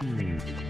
Hum.